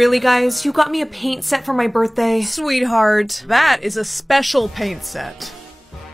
Really, guys? You got me a paint set for my birthday? Sweetheart, that is a special paint set.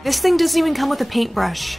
This thing doesn't even come with a paintbrush.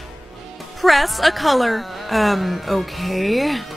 Press a color. Um, okay.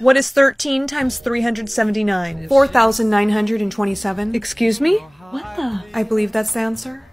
What is 13 times 379? 4,927. Excuse me? What the? I believe that's the answer.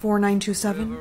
4927.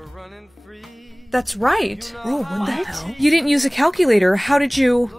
That's right. Oh, what, the hell? You didn't use a calculator. How did you?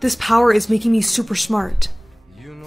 This power is making me super smart.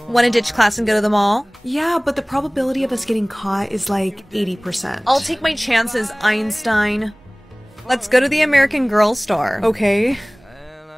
Want to ditch class and go to the mall? Yeah, but the probability of us getting caught is like 80%. I'll take my chances, Einstein. Let's go to the American Girl store. Okay.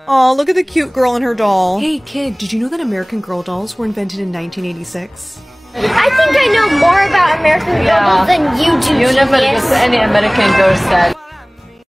Aw, look at the cute girl and her doll. Hey kid, did you know that American Girl dolls were invented in 1986? I think I know more about American Girl Yeah. than you do, You never genius. any American Girl set.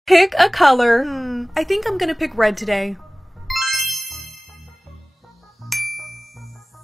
Pick a color. Hmm, I think I'm gonna pick red today.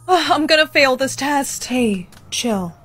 Ugh, I'm gonna fail this test. Hey, chill.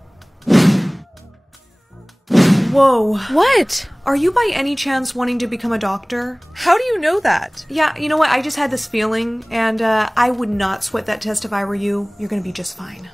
Whoa. What? Are you by any chance wanting to become a doctor? How do you know that? Yeah, you know what? I just had this feeling, and uh, I would not sweat that test if I were you. You're gonna be just fine.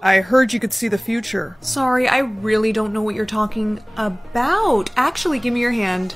I heard you could see the future. Sorry, I really don't know what you're talking about. Actually, give me your hand.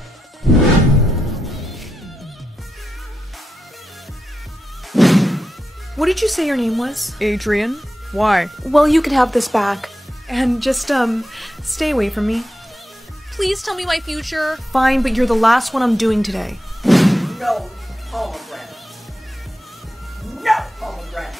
What did you say your name was? Adrian? Why? Well, you could have this back. And just, um, stay away from me. Please tell me my future. Fine, but you're the last one I'm doing today. No pomegranate. No pomegranate.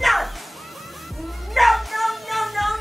No. No, no, no, no,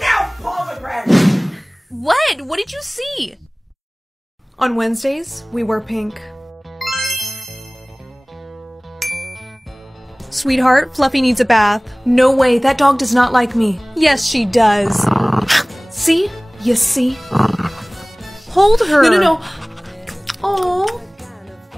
no pomegranate. What? What did you see? On Wednesdays, we wear pink. Sweetheart, Fluffy needs a bath. No way, that dog does not like me. Yes, she does. See? You see? Hold her. No, no, no. Oh.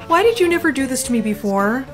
Why did you never do this to me before?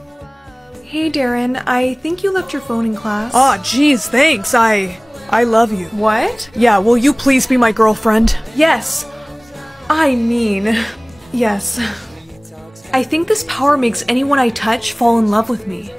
Hey, Darren, I think you left your phone in class. Aw, jeez, thanks. I. I love you. What? Yeah, will you please be my girlfriend? Yes. I mean, yes. I think this power makes anyone I touch fall in love with me.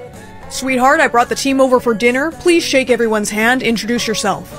Sweetheart, I brought the team over for dinner. Please shake everyone's hand. Introduce yourself.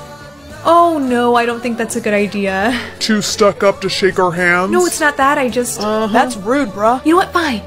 Oh no, I don't think that's a good idea. Too stuck up to shake our hands? No, it's not that, I just. That's rude, bruh. You know what? Fine.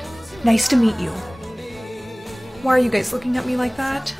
Nice to meet you. Why are you guys looking at me like that?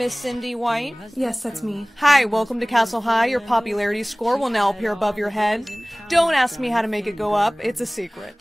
Miss Cindy White. Yes, that's me. Hi, welcome to Castle High. Your popularity score will now appear above your head. Don't ask me how to make it go up, it's a secret.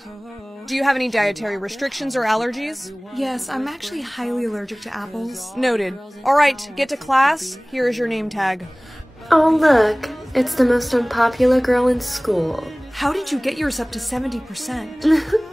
Do you have any dietary restrictions or allergies? Yes, I'm actually highly allergic to apples. Noted. Alright, get to class. Here is your name tag. Oh, look, it's the most unpopular girl in school. How did you get yours up to 70%?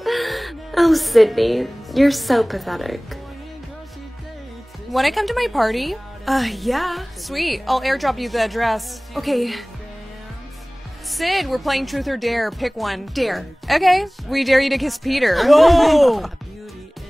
Oh, Sydney, you're so pathetic. Wanna come to my party? Uh, yeah. Sweet, I'll airdrop you the address. Okay, Sid, we're playing Truth or Dare. Pick one. dare. Okay, we dare you to kiss Peter. Oh!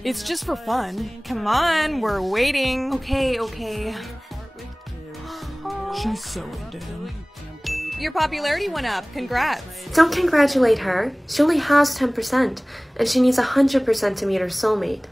It's just for fun. Come on, we're waiting. Okay, okay. She's so into him. Your popularity went up. Congrats. Don't congratulate her. She only has 10%, and she needs 100% to meet her soulmate.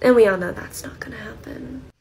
And we all know that's not gonna happen.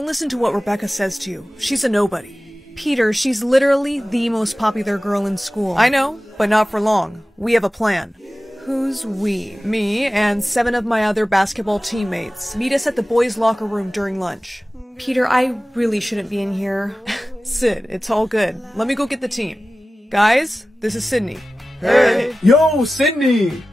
Listen to what Rebecca says to you. She's a nobody. Peter, she's literally the most popular girl in school. I know, but not for long. We have a plan. Who's we? Me and seven of my other basketball teammates. Meet us at the boys' locker room during lunch. Peter, I really shouldn't be in here. Sid, it's all good. Let me go get the team. Guys, this is Sydney. Hey! Yo, Sydney!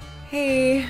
Hey.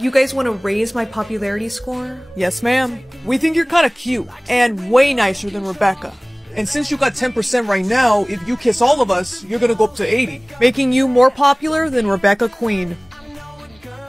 You guys want to raise my popularity score? Yes, ma'am. We think you're kinda cute and way nicer than Rebecca. And since you got 10% right now, if you kiss all of us, you're gonna go up to 80, making you more popular than Rebecca Queen.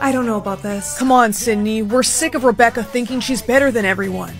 I don't know about this. Come on, Sydney. We're sick of Rebecca thinking she's better than everyone.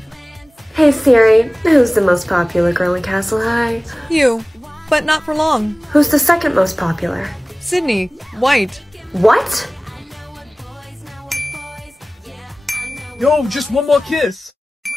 Hey Siri, who's the most popular girl in Castle High? You. But not for long. Who's the second most popular? Sydney, white. What? Yo, just one more kiss!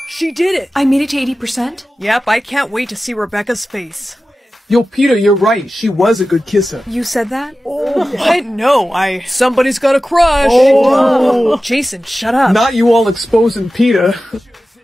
She did it! I made it to 80%? Yep, I can't wait to see Rebecca's face. Yo, Peter, you're right. She was a good kisser. You said that? Oh, I know. I. Somebody's got a crush. Oh. Jason, shut up. Not you all exposing Peter.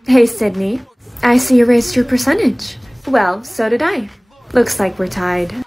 Hey, Sydney. I see you raised your percentage. Well, so did I. Looks like we're tied.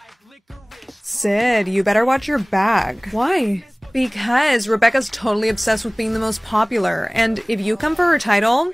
Sid, you better watch your bag. Why? Because Rebecca's totally obsessed with being the most popular, and if you come for her title,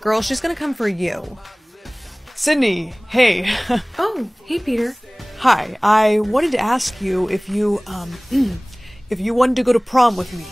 girl, she's gonna come for you. Sydney, hey. Oh, hey, Peter. Hi, I wanted to ask you if you, um, if you wanted to go to prom with me.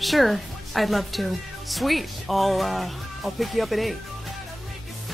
Sure, I'd love to. Sweet. I'll, uh, I'll pick you up at 8.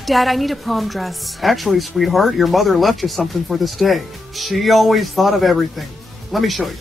Dad, I need a prom dress. Actually, sweetheart, your mother left you something for this day. She always thought of everything. Let me show you.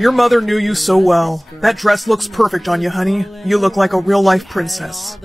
Your mother knew you so well. That dress looks perfect on you, honey. You look like a real life princess.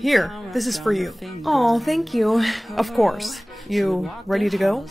Here, this is for you. Oh, thank you. Of course. You ready to go?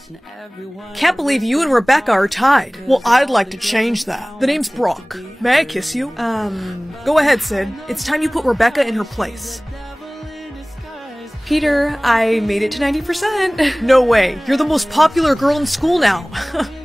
Can't believe you and Rebecca are tied. Well, I'd like to change that. The name's Brock. May I kiss you? Um, go ahead, Sid. It's time you put Rebecca in her place. Peter, I made it to 90%. No way. You're the most popular girl in school now.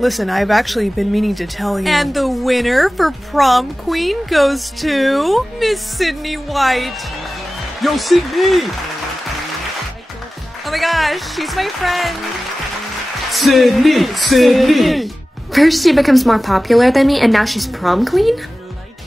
Listen, I've actually been meaning to tell you. And the winner for prom queen goes to Miss Sydney White. Yo, see me! Oh my gosh, she's my friend. Sydney! Sydney! First, she becomes more popular than me, and now she's prom queen?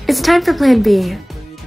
It's time for plan B.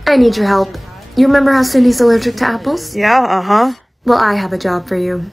I need your help. You remember how Cindy's allergic to apples? Yeah, uh-huh. Well, I have a job for you.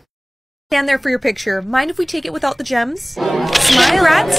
Stand there for your picture. Mind if we take it without the gems? Smile.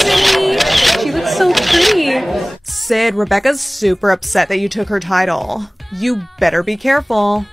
She looks so pretty. Sid, Rebecca's super upset that you took her title. You better be careful.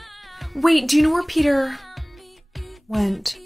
Wait, do you know where Peter went?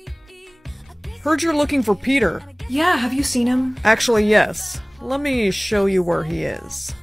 Heard you're looking for Peter. Yeah, have you seen him? Actually, yes. Let me show you where he is.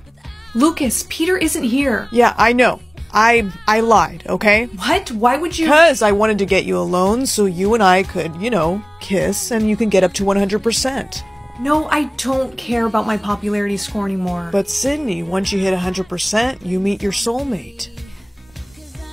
Lucas, Peter isn't here. Yeah, I know. I I lied, okay? What? Why would you? Because I wanted to get you alone so you and I could, you know, kiss and you can get up to 100%. No, I don't care about my popularity score anymore. But Sydney, once you hit 100%, you meet your soulmate.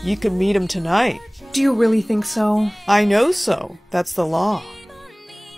You can meet him tonight. do you really think so? I know so. That's the law.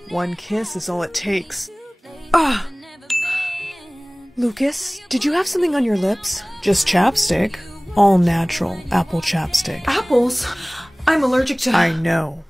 One kiss is all it takes. Ah! Lucas, did you have something on your lips? Just chapstick. All natural apple chapstick. Apples? I'm allergic to. I know.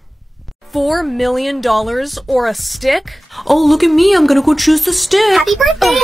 Four million dollars or a stick? Oh, look at me. I'm gonna go choose the stick. Happy birthday!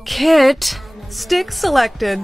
Kit. Stick selected.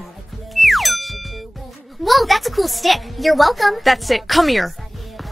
Whoa, that's a cool stick. You're welcome. That's it. Come here.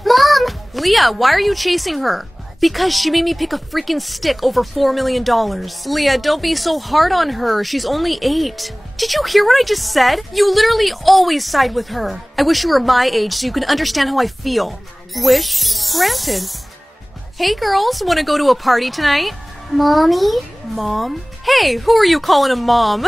Mom! Leah, why are you chasing her? Because she made me pick a freaking stick over $4 million. Leah, don't be so hard on her. She's only eight. Did you hear what I just said? You literally always side with her. I wish you were my age so you can understand how I feel. Wish granted. Hey girls, want to go to a party tonight? Mommy? Mom? Hey, who are you calling a mom?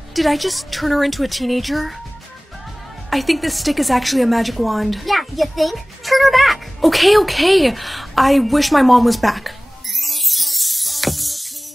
Did I just turn her into a teenager? I think this stick is actually a magic wand. Yeah, you think? Turn her back. Okay, okay. I wish my mom was back.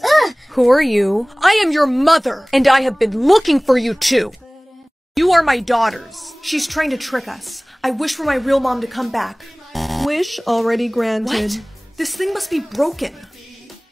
Ugh! Who are you? I am your mother, and I have been looking for you too. You are my daughters. She's trying to trick us. I wish for my real mom to come back. Wish already granted. What? This thing must be broken.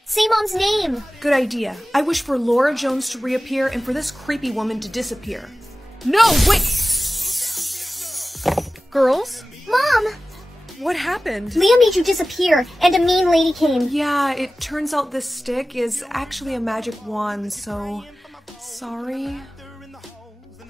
Say mom's name. Good idea. I wish for Laura Jones to reappear and for this creepy woman to disappear. No, wait! Girls, Mom! what happened? Leah made you disappear, and a mean lady came. Yeah, it turns out this stick is actually a magic wand, so sorry.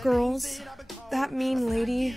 Girls, that mean lady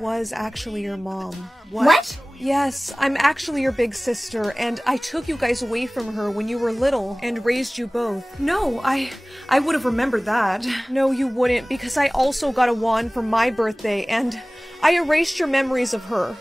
was actually your mom. What? Yes, I'm actually your big sister, and I took you guys away from her when you were little and raised you both. No, I I would have remembered that. No, you wouldn't, because I also got a wand for my birthday, and I erased your memories of her.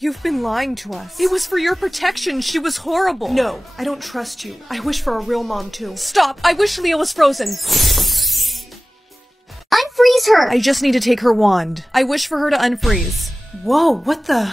You've been lying to us. It was for your protection. She was horrible. No, I don't trust you. I wish for a real mom too. Stop! I wish Leah was frozen. Unfreeze her! I just need to take her wand. I wish for her to unfreeze. Whoa, what the?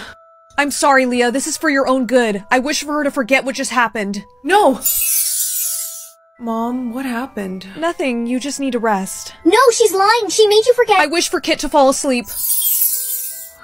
I'm sorry, Leah. This is for your own good. I wish for her to forget what just happened. No! Mom, what happened? Nothing. You just need to rest. No, she's lying. She made you forget. I wish for Kit to fall asleep.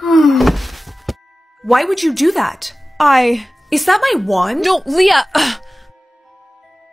Why would you do that? I. Is that my wand? No, Leah! ugh,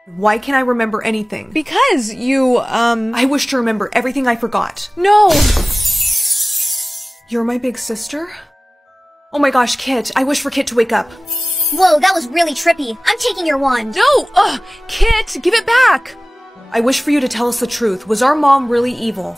Why can't I remember anything? because you, um. I wish to remember everything I forgot. No! You're my big sister? Oh my gosh, Kit. I wish for Kit to wake up. Whoa, that was really trippy. I'm taking your wand. No! Ugh! Kit, give it back! I wish for you to tell us the truth. Was our mom really evil?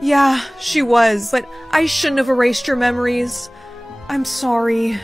Yeah, she was, but I shouldn't have erased your memories. I'm sorry.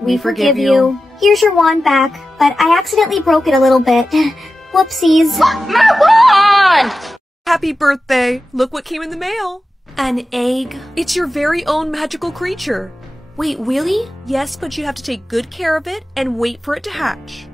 We, forgive forgive you. you. Here's your wand back, but I accidentally broke it a little bit. Whoopsies. What? My wand! Happy birthday! Look what came in the mail. An egg? It's your very own magical creature. Wait, really? Yes, but you have to take good care of it and wait for it to hatch.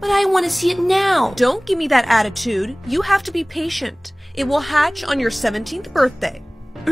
But I want to see it now. Don't give me that attitude. You have to be patient. It will hatch on your 17th birthday.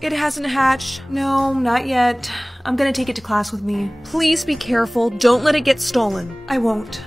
it hasn't hatched. No, not yet. I'm gonna take it to class with me. Please be careful. Don't let it get stolen. I won't.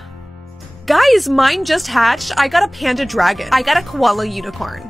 Guys, mine just hatched. I got a panda dragon. I got a koala unicorn.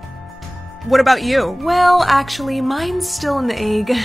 What about you? Well, actually, mine's still in the egg.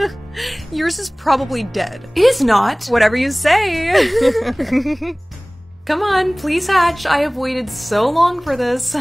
Yours is probably dead. It is not. Whatever you say. Come on, please hatch. I have waited so long for this.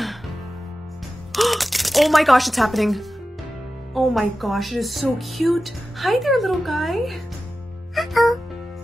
Oh my gosh, it's happening. Oh my gosh, it is so cute. Hi there, little guy.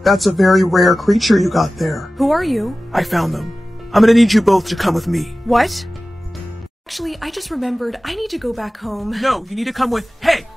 That's a very rare creature you got there. Who are you? I found them. I'm gonna need you both to come with me. What? Actually, I just remembered I need to go back home. No, you need to come with. Hey!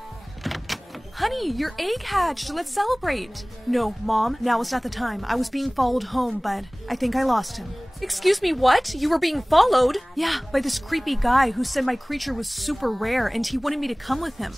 Honey, your egg hatched. Let's celebrate. No, Mom, now is not the time. I was being followed home, but I think I lost him. Excuse me, what? You were being followed? Yeah, by this creepy guy who said my creature was super rare and he wanted me to come with him.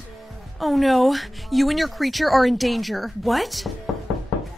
Oh no, you and your creature are in danger. What?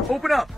Open up!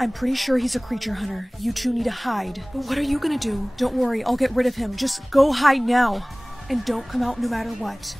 I'm pretty sure he's a creature hunter. You two need to hide. But what are you gonna do? Don't worry, I'll get rid of him. Just go hide now. And don't come out no matter what.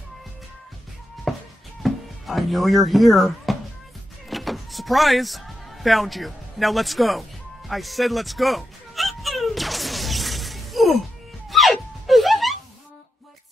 I know you're here. Surprise! Found you. Now let's go. I said let's go.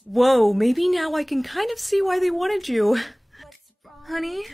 Whoa, maybe now I can kind of see why they wanted you. Honey?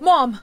Mom!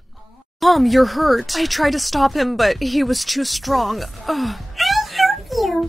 Mom, you're hurt. I tried to stop him, but he was too strong. Ugh. I'll help you.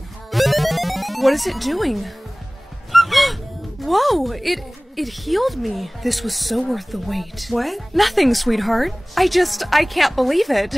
What is it doing? Whoa! It it healed me. This was so worth the wait. What? Nothing, sweetheart. I just I can't believe it.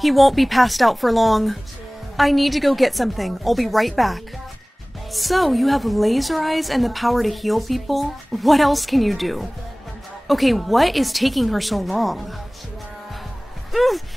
He won't be passed out for long. I need to go get something. I'll be right back. So, you have laser eyes and the power to heal people? What else can you do? Okay, what is taking her so long?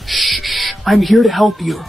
Shh. I'm here to help you.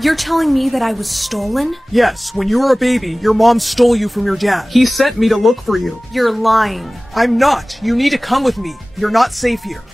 You're telling me that I was stolen? Yes, when you were a baby, your mom stole you from your dad. He sent me to look for you. You're lying. I'm not. You need to come with me. You're not safe here.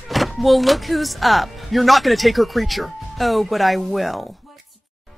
Well, look who's up. You're not gonna take her creature. Oh, but I will.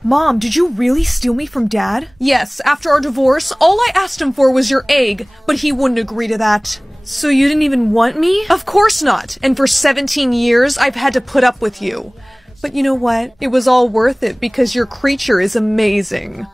Mom, did you really steal me from Dad? Yes, after our divorce, all I asked him for was your egg, but he wouldn't agree to that. So you didn't even want me? Of course not, and for 17 years I've had to put up with you. But you know what? It was all worth it because your creature is amazing.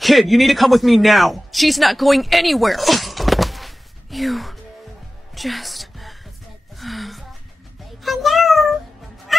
Kid, you need to come with me now. She's not going anywhere. you just. Hello?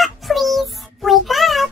Up, please. Wake up.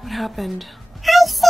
What happened? I saved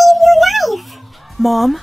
your life. Mom?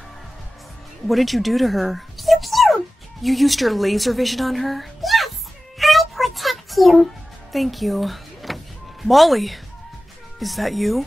What did you do to her? Pew pew. You used your laser vision on her? Yes, I protect you. Thank you. Molly! Is that you?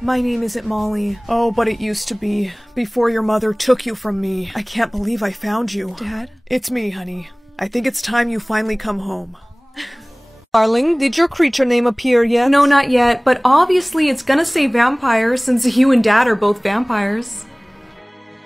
My name isn't Molly. Oh, but it used to be. Before your mother took you from me. I can't believe I found you. Dad? It's me, honey. I think it's time you finally come home. Darling, did your creature name appear yet? No, not yet, but obviously it's gonna say vampire since you and Dad are both vampires.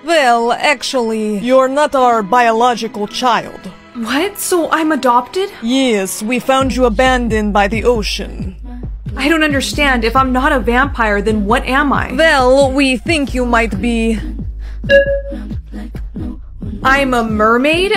Well, actually, you're not our biological child. What? So I'm adopted? Yes, we found you abandoned by the ocean. I don't understand. If I'm not a vampire, then what am I? Well, we think you might be. I'm a mermaid?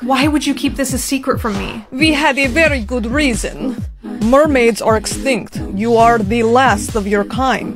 Why would you keep this a secret from me? We had a very good reason. Mermaids are extinct. You are the last of your kind.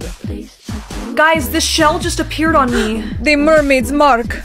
Guys, this shell just appeared on me. The mermaid's mark.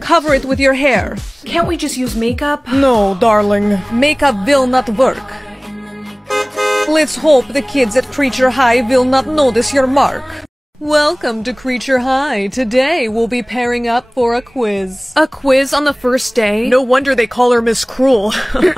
Cover it with your hair. Can't we just use makeup? No, darling. Makeup will not work. Let's hope the kids at Creature High will not notice your mark. Welcome to Creature High. Today we'll be pairing up for a quiz. A quiz on the first day? No wonder they call her Miss Cruel.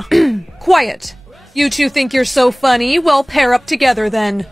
Quiet. You two think you're so funny? Well, pair up together then.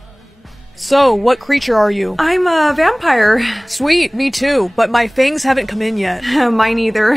So, what creature are you? I'm a vampire. Sweet, me too, but my fangs haven't come in yet. Mine either.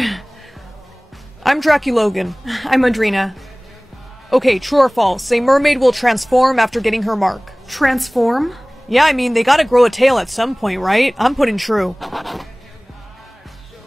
I'm Draculogan. I'm Adrena. Okay, true or false? A mermaid will transform after getting her mark. Transform? Yeah, I mean, they gotta grow a tail at some point, right? I'm putting true.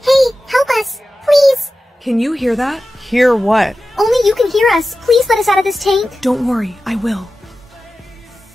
Hey, help us, please. Can you hear that? Hear what? Only you can hear us. Please let us out of this tank. Don't worry, I will.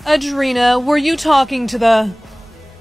Adrena, were you talking to the.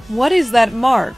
What is that mark?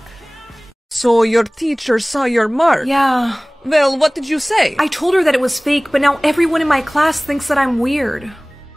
So your teacher saw your mark? Yeah. Well, what did you say? I told her that it was fake, but now everyone in my class thinks that I'm weird.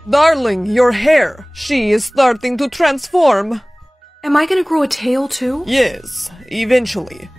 Darling, your hair. She is starting to transform. Am I gonna grow a tail too? Yes, eventually.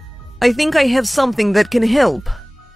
I think I have something that can help.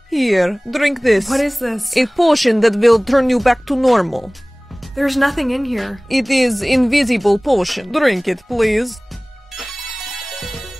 Here, drink this. What is this? A potion that will turn you back to normal. There's nothing in here. It is invisible potion. Drink it, please.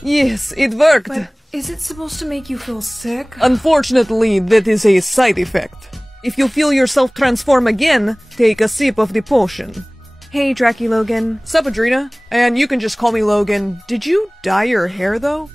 Yes, it worked. But is it supposed to make you feel sick? Unfortunately, that is a side effect. If you feel yourself transform again, take a sip of the potion. Hey, Dracky Logan. Sup, Adrena? And you can just call me Logan. Did you dye your hair, though?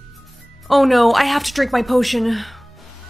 Oh no, I have to drink my potion.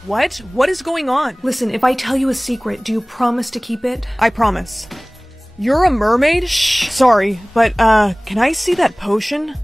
What? What is going on? Listen, if I tell you a secret, do you promise to keep it? I promise. You're a mermaid? Shh. Sorry, but, uh, can I see that potion?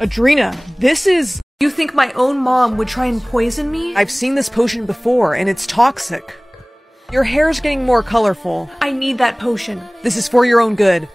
Adrena, this is. You think my own mom would try and poison me? I've seen this potion before, and it's toxic. Your hair's getting more colorful. I need that potion. This is for your own good.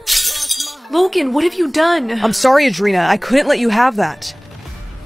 Logan, what have you done? I'm sorry, Adrena. I couldn't let you have that.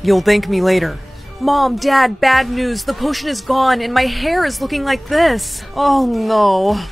You'll thank me later. Mom, Dad, bad news. The potion is gone, and my hair is looking like this. Oh no.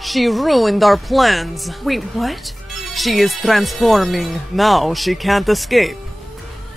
She ruined our plans. Wait, what? She is transforming. Now she can't escape.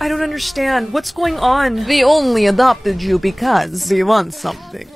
I don't understand. What's going on? We only adopted you because we want something.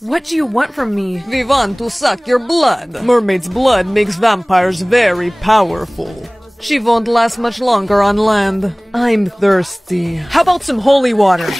What do you want from me? We want to suck your blood. Mermaid's blood makes vampires very powerful. She won't last much longer on land. I'm thirsty. How about some holy water?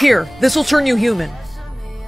Here, this will turn you human.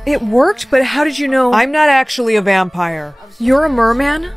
It worked, but how did you know? I'm not actually a vampire. You're a merman?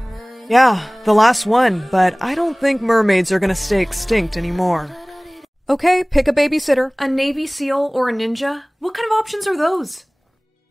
Yeah, the last one, but I don't think mermaids are gonna stay extinct anymore. Okay, pick a babysitter. A Navy SEAL or a ninja? What kind of options are those?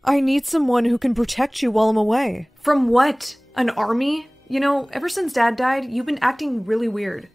I need someone who can protect you while I'm away. From what? An army? You know, ever since Dad died, you've been acting really weird.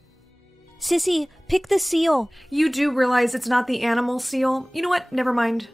Sissy, pick the seal. You do realize it's not the animal seal. You know what? Never mind.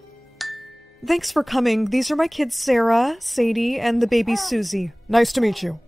Thanks for coming. These are my kids Sarah, Sadie, and the baby oh. Susie. Nice to meet you.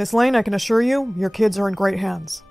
Miss Lane, I can assure you, your kids are in great hands.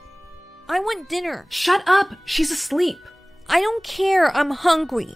I want dinner. Shut up! She's asleep. I don't care. I'm hungry.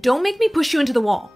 Don't make me push you into the wall.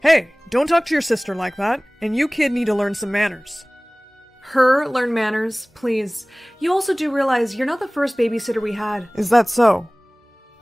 Hey, don't talk to your sister like that. And you kid need to learn some manners. Her learn manners, please. You also do realize you're not the first babysitter we had. Is that so?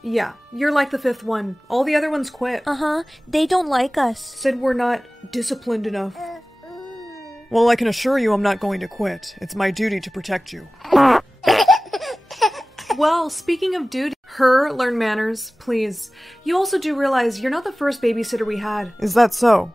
Yeah, you're like the fifth one. All the other ones quit. Uh huh. They don't like us. Said we're not disciplined enough. Well, I can assure you I'm not going to quit. It's my duty to protect you. Well, speaking of duty, her learn manners, please. You also do realize you're not the first babysitter we had. Is that so?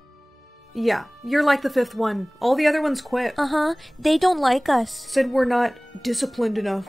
Yeah, you're like the fifth one. All the other ones quit. Uh huh. They don't like us. Said we're not disciplined enough.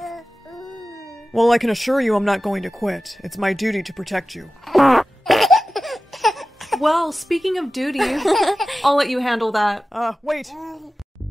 Well, I can assure you I'm not going to quit. It's my duty to protect you. Well, speaking of duty, I'll let you handle that. Uh, wait.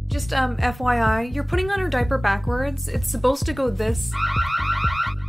Just, um, FYI, you're putting on her diaper backwards. It's supposed to go this.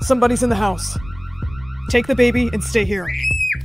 Somebody's in the house. Take the baby and stay here.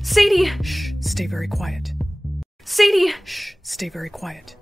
Sadie! Shh, stay very quiet. Sadie! Shh, stay very quiet.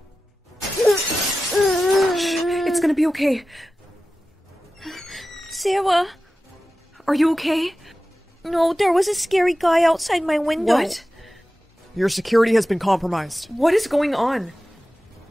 It's gonna be okay. Sarah. Are you okay? No, there was a scary guy outside my window. What? Your security has been compromised. What is going on?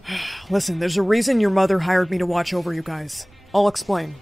Listen, there's a reason your mother hired me to watch over you guys. I'll explain.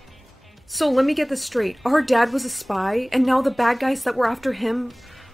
So let me get this straight. Our dad was a spy, and now the bad guys that were after him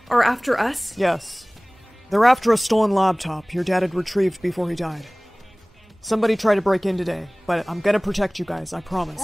are after us? Yes. They're after a stolen laptop your dad had retrieved before he died. Somebody tried to break in today, but I'm gonna protect you guys, I promise.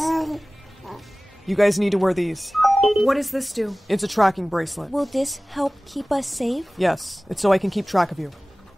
You guys need to wear these. What does this do? It's a tracking bracelet. Will this help keep us safe? Yes, it's so I can keep track of you.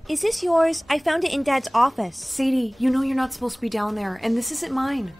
Is this yours? I found it in Dad's office. Sadie, you know you're not supposed to be down there, and this isn't mine.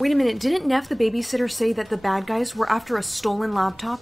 Wait a minute, didn't Neff the babysitter say that the bad guys were after a stolen laptop?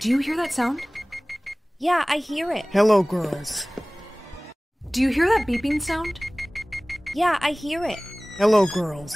Do you hear that sound? Yeah, I hear it. Hello, girls. Do you hear that beeping sound? Yeah, I hear it. Hello, girls.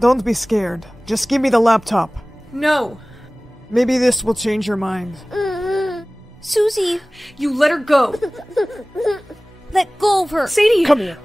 Don't be scared. Just give me the laptop. No. Maybe this will change your mind. Mm-hmm. Susie, You let her go. let go of her. Sadie! Come here.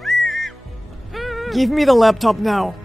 Mm. Give me the laptop now.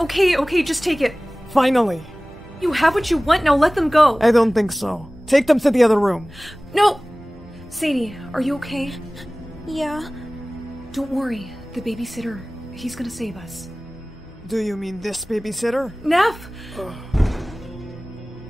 Okay, okay, just take it. Finally. You have what you want, now let them go. I don't think so. Take them to the other room. No! Sadie, are you okay? Yeah. Don't worry, the babysitter, he's gonna save us. Do you mean this babysitter? Neff!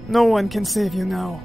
No one can save you now.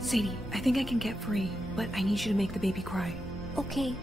Sadie, I think I can get free, but I need you to make the baby cry. Okay.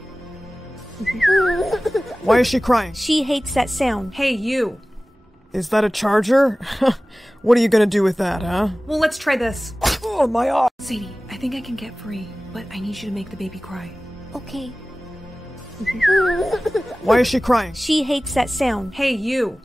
Why is she crying? She hates that sound. Hey, you! Is that a charger? what are you gonna do with that, huh? Well, let's try this. Oh, my eye. Sadie, I think I can get free, but I need you to make the baby cry. Okay. Why is she crying? She hates that sound. Hey, you!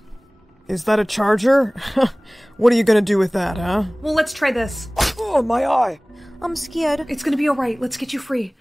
Is that a charger? what are you gonna do with that, huh? Well, let's try this. Oh, my eye. I'm scared. It's gonna be alright, let's get you free.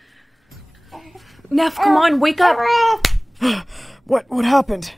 Neff, come on, wake up! What what happened?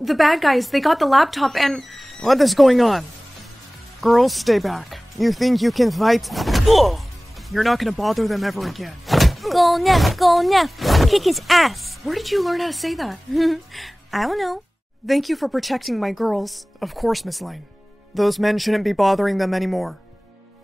The bad guys, they got the laptop and. What is going on? Girls, stay back. You think you can fight? You're not gonna bother them ever again. Go Neff, go Neff. Kick his ass. Where did you learn how to say that? I don't know. Thank you for protecting my girls. Of course, Miss Lane. Those men shouldn't be bothering them anymore.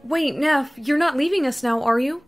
Wait, Neff, you're not leaving us now, are you?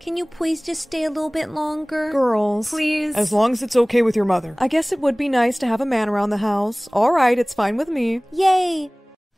Can you please just stay a little bit longer? Girls. Please? As long as it's okay with your mother. I guess it would be nice to have a man around the house. Alright, it's fine with me. Yay!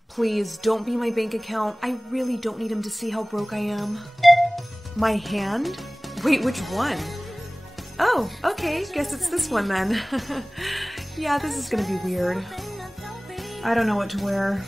Please, don't be my bank account. I really don't need him to see how broke I am. My hand? Wait, which one? Oh, okay, guess it's this one then. yeah, this is gonna be weird. I don't know what to wear.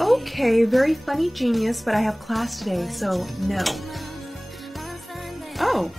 Okay, very funny genius, but I have class today, so no. Oh,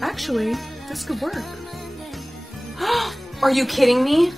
actually, this could work. Are you kidding me?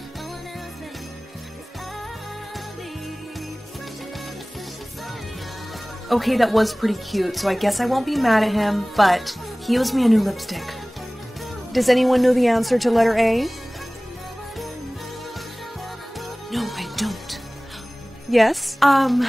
Okay, that was pretty cute, so I guess I won't be mad at him, but he owes me a new lipstick. Does anyone know the answer to letter A? Yes? Um,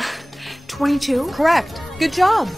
22? Correct. Good job.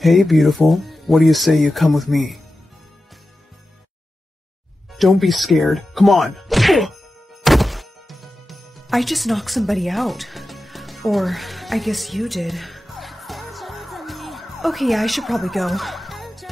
Hey, beautiful. What do you say you come with me? Don't be scared. Come on. I just knocked somebody out. Or, I guess you did. Okay, yeah, I should probably go.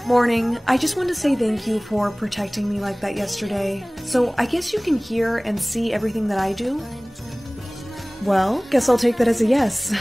Morning. I just wanted to say thank you for protecting me like that yesterday. So, I guess you can hear and see everything that I do? Well, guess I'll take that as a yes.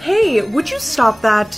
Hey, would you stop that?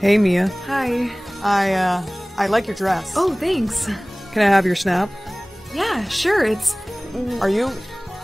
Hey, Mia. Hi. I, uh, I like your dress. Oh, thanks. Can I have your snap? Yeah, sure, it's. Are you,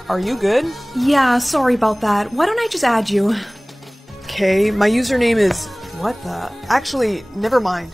are you good? Yeah, sorry about that. Why don't I just add you? Okay, my username is. What the? Actually, never mind.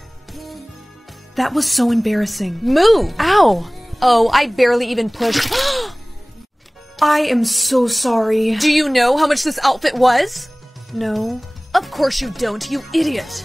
That was so embarrassing. Move! Ow! Oh, I barely even pushed. I am so sorry. Do you know how much this outfit was? No. Of course you don't, you idiot.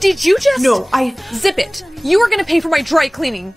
Did you just. No, I. Zip it! You are gonna pay for my dry cleaning.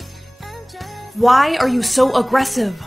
Why are you so aggressive?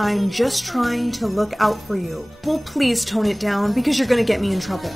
I'm just trying to look out for you. Well, please tone it down because you're gonna get me in trouble.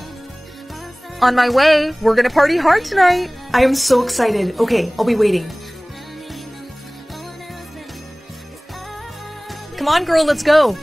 On my way. We're gonna party hard tonight. I am so excited. Okay, I'll be waiting. Come on, girl, let's go.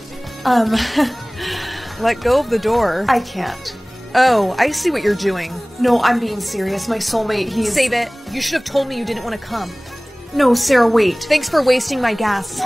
Um, Let go of the door. I can't. Oh, I see what you're doing. No, I'm being serious. My soulmate, he's. Save it. You should have told me you didn't want to come. No, Sarah, wait. Thanks for wasting my gas.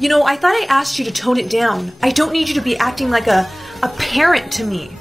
You know, I thought I asked you to tone it down. I don't need you to be acting like a, a parent to me.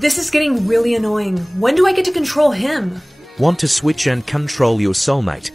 This is getting really annoying. When do I get to control him? Want to switch and control your soulmate?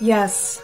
Yes.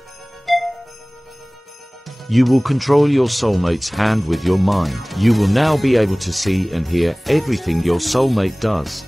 You will control your soulmate's hand with your mind. You will now be able to see and hear everything your soulmate does.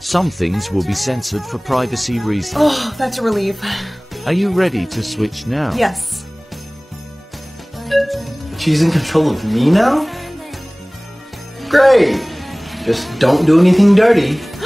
Some things will be censored for privacy reasons. Oh, that's a relief. Are you ready to switch now? Yes. She's in control of me now? Great! Just don't do anything dirty.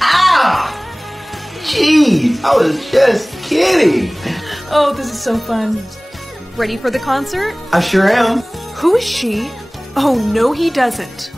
ah! Jeez, I was just kidding. Oh, this is so fun. Ready for the concert? I sure am. Who is she? Oh, no, he doesn't.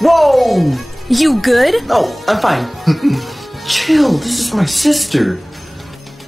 Whoa! You good? No, I'm fine. Chill, this is my sister.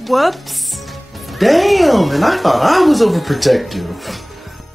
Whoops. Damn, and I thought I was overprotective.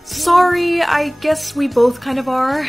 Sorry, I guess we both kind of are.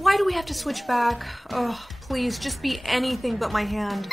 Why do we have to switch back? Oh, please, just be anything but my hand.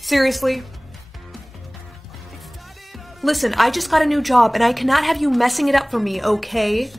Seriously? Listen, I just got a new job and I cannot have you messing it up for me, okay?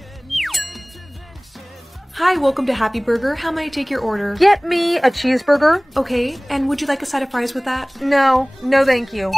Hi, welcome to Happy Burger. How may I take your order? Get me a cheeseburger. Okay, and would you like a side of fries with that? No, no thank you.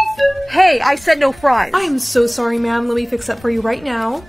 Hey, I said no fries. I am so sorry, ma'am. Let me fix that for you right now.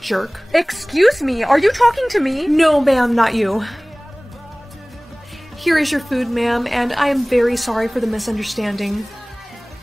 Jerk. Excuse me, are you talking to me? No, ma'am, not you. Here is your food, ma'am, and I am very sorry for the misunderstanding.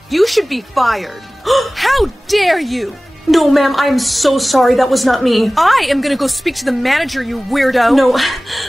You should be fired. How dare you? No, ma'am, I am so sorry. That was not me. I am gonna go speak to the manager, you weirdo. No,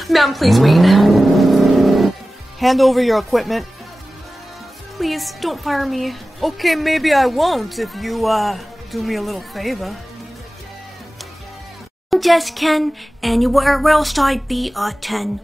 ma'am, please wait. Hand over your equipment. Please, don't fire me. Okay, maybe I won't if you, uh, do me a little favor. Just Ken, anywhere else I'd be a 10.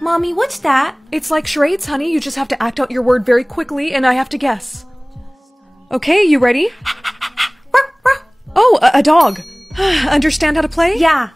Mommy, what's that? It's like charades, honey. You just have to act out your word very quickly, and I have to guess. Okay, you ready? Oh, a, a dog. Understand how to play? Yeah.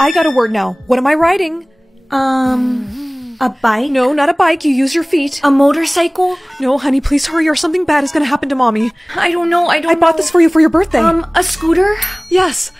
I got a word now. What am I riding? Um, a bike? No, not a bike. You use your feet. A motorcycle? No, honey, please hurry or something bad is gonna happen to mommy. I don't know, I don't I bought know. this for you for your birthday. Um, a scooter? yes.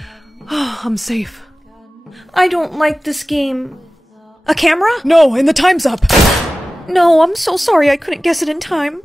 Oh, I'm safe. I don't like this game. A camera? No, and the time's up. No, I'm so sorry I couldn't guess it in time.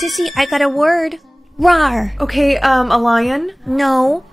Sissy, I got a word. Rar. Okay, um, a lion? No.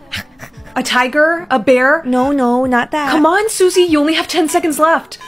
A tiger? A bear? No, no, not that. Come on, Susie, you only have 10 seconds left.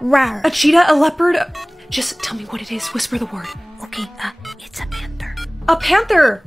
Rar. A cheetah? A leopard? A- Just tell me what it is. Whisper the word. Okay, uh, it's a panther. A panther!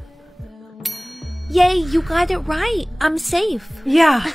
Yay, you got it right. I'm safe. Yeah.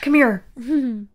Come here.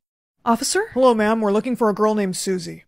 Officer? Hello, ma'am. We're looking for a girl named Susie.